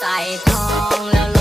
ใส่ทองแล้ว